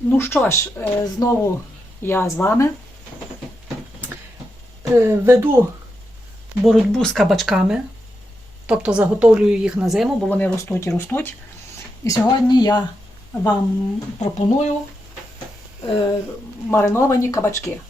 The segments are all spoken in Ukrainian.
Ну що ж, е, знову я з вами Е, веду боротьбу з кабачками, тобто заготовлюю їх на зиму, бо вони ростуть і ростуть. І сьогодні я вам пропоную е, мариновані кабачки.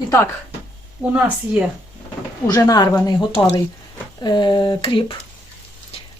І так, у нас є уже нарваний готовий кріп,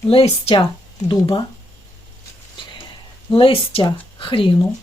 листя дуба, листя хріну,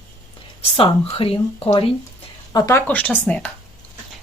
сам хрін, корінь, а також часник.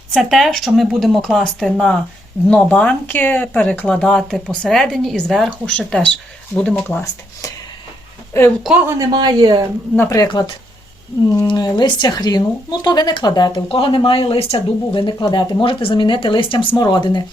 Це те, що ми будемо класти на дно банки, перекладати посередині і зверху ще теж будемо класти. Е, У кого немає, наприклад, листя хріну, ну то ви не кладете. У кого немає листя дубу, ви не кладете. Можете замінити листям смородини,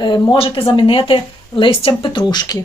Е, можете замінити листям петрушки.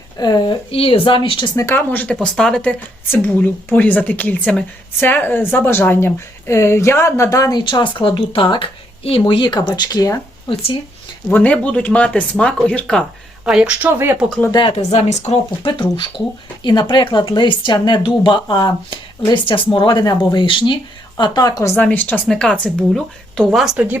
Е, І замість чесника можете поставити цибулю, порізати кільцями. Це е, за бажанням. Е, Я на даний час кладу так, і мої кабачки, оці, вони будуть мати смак огірка. А якщо ви покладете замість кропу петрушку і, наприклад, листя не дуба, а листя смородини або вишні, а також замість часника цибулю, то у вас тоді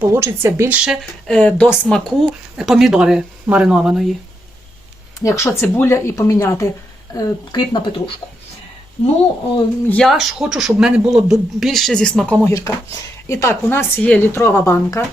вийде більше до смаку помідори маринованої якщо цибуля і поміняти е, кріп на петрушку. Ну, я ж хочу, щоб в мене було більше зі смаком огірка. І так, у нас є літрова банка.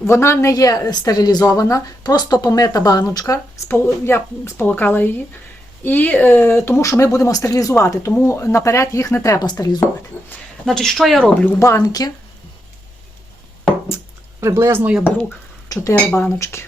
Вона не є стерилізована, просто помита баночка. Я сполокала її. І е, тому що ми будемо стерилізувати, тому наперед їх не треба стерилізувати. Значить, що я роблю? У банки приблизно я беру 4 баночки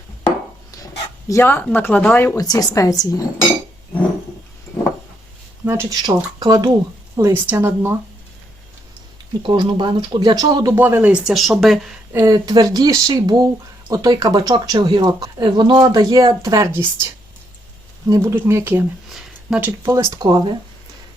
я накладаю оці спеції. Значить, що? Кладу листя на дно у кожну баночку. Для чого дубове листя? Щоб е, твердіший був отой кабачок чи огірок. Е, воно дає твердість, не будуть м'якими. Значить, полисткове.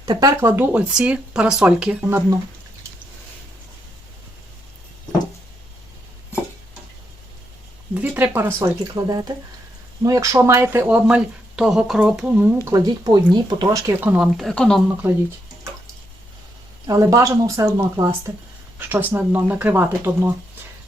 Тепер кладу оці парасольки на дно. Дві-три парасольки кладете. Ну, якщо маєте обмаль того кропу, ну, кладіть по одній, потрошки економ, економно кладіть. Але бажано все одно класти щось на дно, накривати то дно.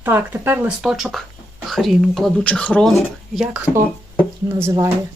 Так, тепер листочок хріну кладу, чи хрону, як хто називає.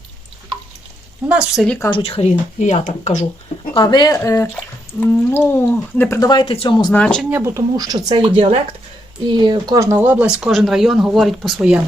У нас в селі кажуть хрін, і я так кажу. А ви е, ну, не придавайте цьому значення, бо тому що це є діалект, і кожна область, кожен район говорить по-своєму.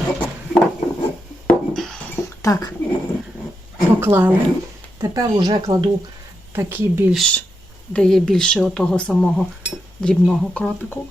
Так, поклали. Тепер уже кладу такі більш, де є більше отого самого дрібного кропику.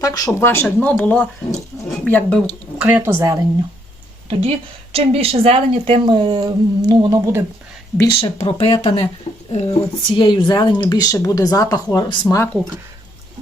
Так, щоб ваше дно було якби вкрито зеленню. Тоді, чим більше зелені, тим е, ну, воно буде більше пропитане е, цією зеленню, більше буде запаху, смаку,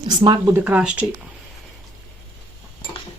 смак буде кращий.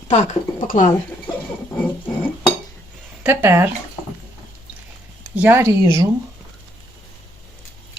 Так, поклали. Тепер я ріжу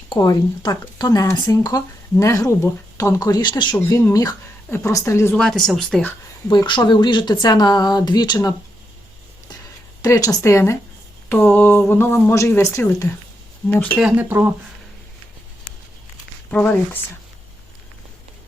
корінь так тонесенько, не грубо, тонко ріжте, щоб він міг е, простерилізуватися встиг. Бо якщо ви уріжете це на дві чи на три частини, то воно вам може і вистрілити. Не встигне про... проваритися.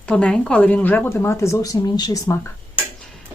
Тоненько, але він вже буде мати зовсім інший смак.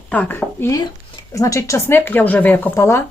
Так, і, значить, часник я вже викопала,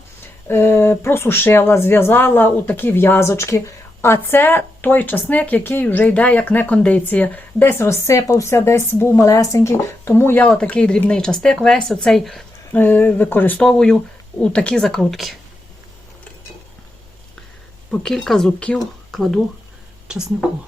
просушила, зв'язала у такі в'язочки. А це той часник, який вже йде як не кондиція. Десь розсипався, десь був малесенький. Тому я отакий дрібний частик весь оцей е, використовую у такі закрутки. По кілька зубків кладу часнику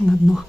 на дно.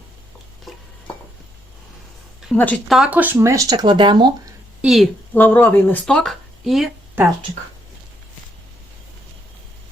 Значить, також ми ще кладемо і лавровий листок, і перчик.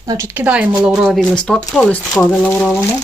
Значить, кидаємо лавровий листок по листкове лавровому.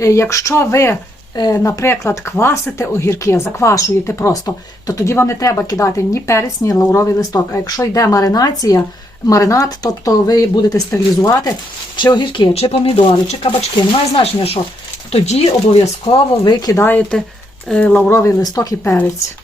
Е, Якщо ви, е, наприклад, квасите огірки, заквашуєте просто, то тоді вам не треба кидати ні перець, ні лавровий листок. А якщо йде маринація, маринад, тобто ви будете стерилізувати чи огірки, чи помідори, чи кабачки, немає значення, що тоді обов'язково ви кидаєте е, лавровий листок і перець.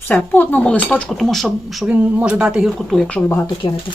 Все, по одному листочку, тому що, що він може дати гіркоту, якщо ви багато кинете.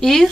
І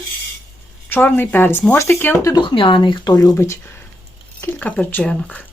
чорний перець. Можете кинути духмяний, хто любить. Кілька перчинок.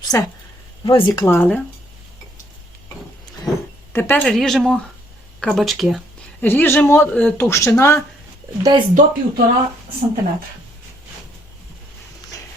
Все, розіклали. Тепер ріжемо кабачки. Ріжемо е, товщина десь до півтора сантиметра.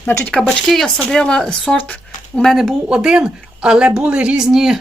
Значить, кабачки я садила, сорт у мене був один, але були різні,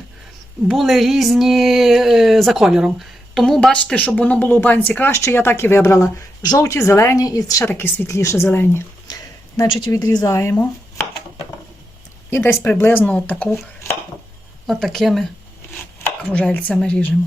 були різні е, за кольором. Тому бачите, щоб воно було у банці краще, я так і вибрала. Жовті, зелені і ще такі світліші зелені. Значить, відрізаємо. І десь приблизно отаку, отакими кружельцями ріжемо.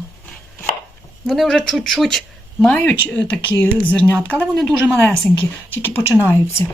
Вони вже чуть-чуть мають е, такі зернятка, але вони дуже малесенькі, тільки починаються.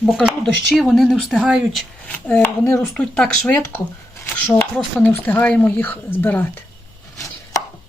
Бо кажу, дощі вони не встигають, е, вони ростуть так швидко, що просто не встигаємо їх збирати.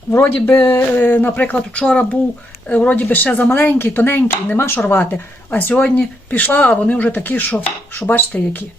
Вроді би, е, наприклад, вчора був е, вроді би ще замаленький, тоненький, нема що рвати. А сьогодні пішла, а вони вже такі, що, що бачите, які.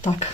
Так.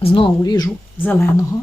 Знову ріжу зеленого.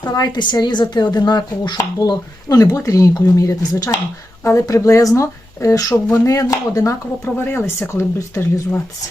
Старайтеся різати одинаково, щоб було. Ну, не будете лінійкою міряти, звичайно, але приблизно, е, щоб вони ну, одинаково проварилися, коли будуть стерилізуватися.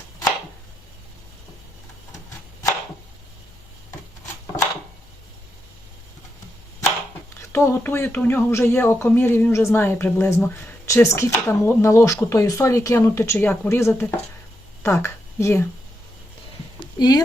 Хто готує, то у нього вже є окомір, і він вже знає приблизно, чи скільки там на ложку тої солі кинути, чи як урізати. Так, є. І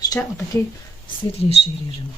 ще отакий світліший ріжемо.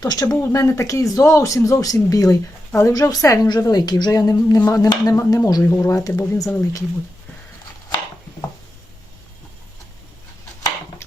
То ще був у мене такий зовсім зовсім білий, але вже все, він вже великий. Вже я не, не, не, не, не можу його урвати, бо він завеликий буде.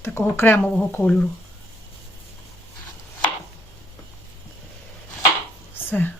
Такого кремового кольору. Все.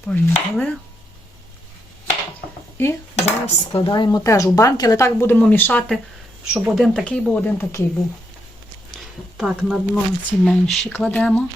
Порізали. І зараз складаємо теж у банки, але так будемо мішати, щоб один такий був, один такий був. Так, на дно ці менші кладемо.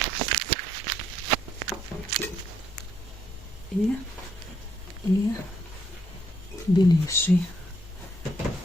І, і біліший.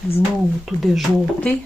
Знову туди жовтий.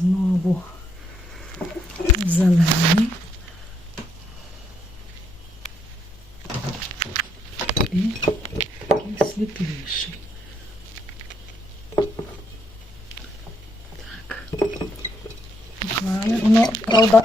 Знову зелений. І такий світліший. Так. Воно, правда,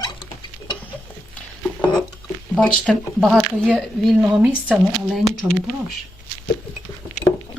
бачите, багато є вільного місця, ну, але нічого не поробиш.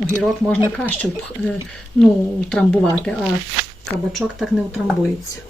Огірок можна краще е, ну, утрамбувати, а кабачок так не утрамбується.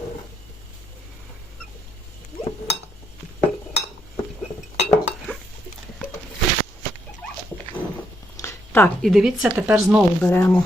Так, і дивіться, тепер знову беремо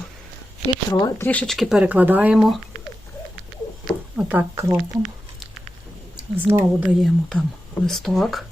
і трішечки перекладаємо отак кропом. Знову даємо там листок.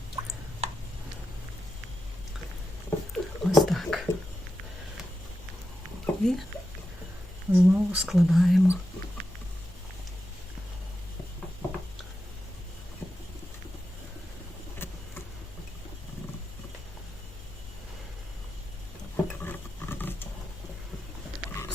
Ось так. І знову складаємо.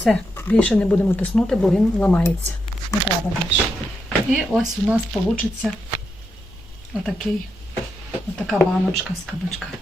Все, більше не будемо тиснути, бо він ламається. Не треба більше. І ось у нас вийде отакий, отака баночка з кабачками.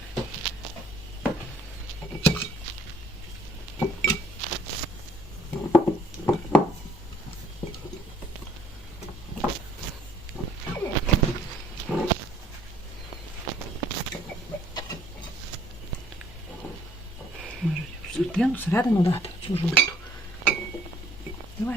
Може, всередину дати цю жовту.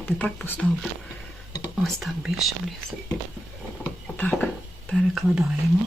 Давайте так поставлю. Ось так більше влізе. Так, перекладаємо.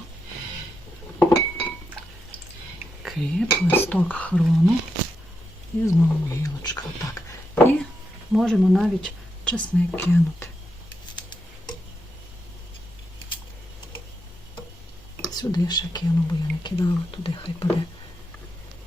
Кип, листок хрону. І знову гілочка. Так. І можемо навіть чесник кинути. Сюди ще кину, бо я не кидала, туди хай паде.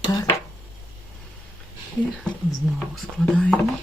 Так. І знову складаємо.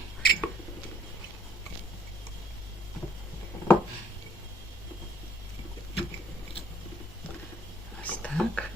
Ось так.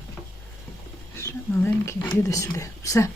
Ще маленький піде сюди. Все.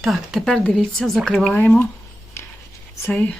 Так, тепер дивіться, закриваємо цей,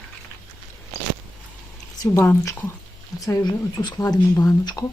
цю баночку. Оцей вже оцю складену баночку.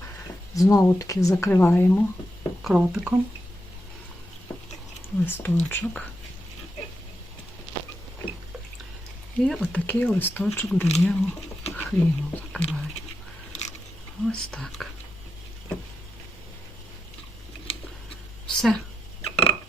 Знову таки закриваємо кропиком. Листочок. І отакий листочок даємо хріну, закриваємо. Ось так. Все.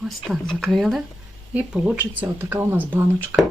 Ось так закрили. І вийде отака у нас баночка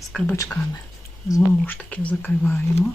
з кабачками. Знову ж таки закриваємо.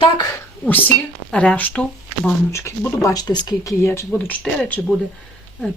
Так усі решту баночки. Буду бачити, скільки є, чи буде 4, чи буде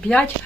5.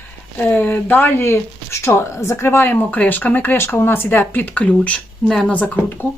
Далі що? Закриваємо кришками. Кришка у нас йде під ключ, не на закрутку.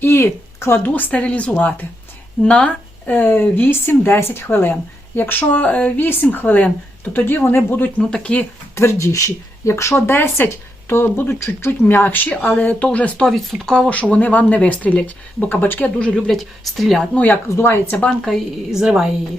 І кладу стерилізувати на е, 8-10 хвилин. Якщо е, 8 хвилин, то тоді вони будуть ну, такі твердіші. Якщо 10, то будуть чуть-чуть м'якші, але то вже 100%, що вони вам не вистрілять. Бо кабачки дуже люблять стріляти. Ну, як здувається банка і зриває її.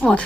От.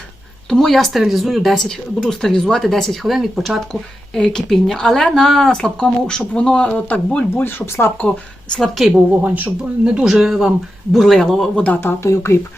Тому я стерилізую 10, буду стерилізувати 10 хвилин від початку е, кипіння. Але на слабкому, щоб воно е, так буль-буль, щоб слабко, слабкий був вогонь, щоб не дуже вам бурлило вода та той окріп.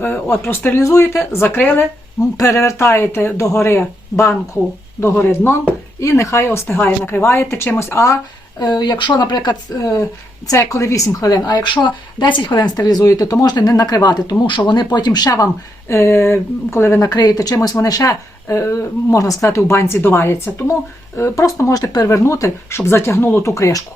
Е, От, простерилізуєте, закрили, перевертаєте догори банку догори дном і нехай остигає, накриваєте чимось. А е, якщо, наприклад, е, це коли 8 хвилин, а якщо 10 хвилин стерилізуєте, то можете не накривати, тому що вони потім ще вам, е, коли ви накриєте чимось, вони ще, е, можна сказати, у банці доваряться. Тому е, просто можете перевернути, щоб затягнуло ту кришку.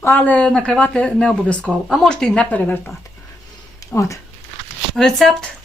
Але накривати не обов'язково, а можете і не перевертати. От. Рецепт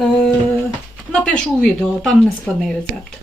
е, напишу у відео, там не складний рецепт.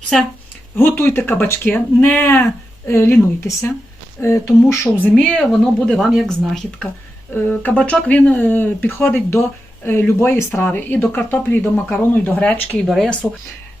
Все. Готуйте кабачки, не е, лінуйтеся, е, тому що в зимі воно буде вам як знахідка. Е, Кабачок він підходить до любої страви, і до картоплі, і до макарону, і до гречки, і до рису.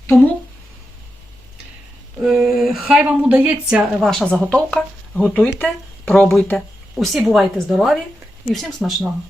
Тому хай вам удається ваша заготовка, готуйте, пробуйте. Усі бувайте здорові і всім смачного!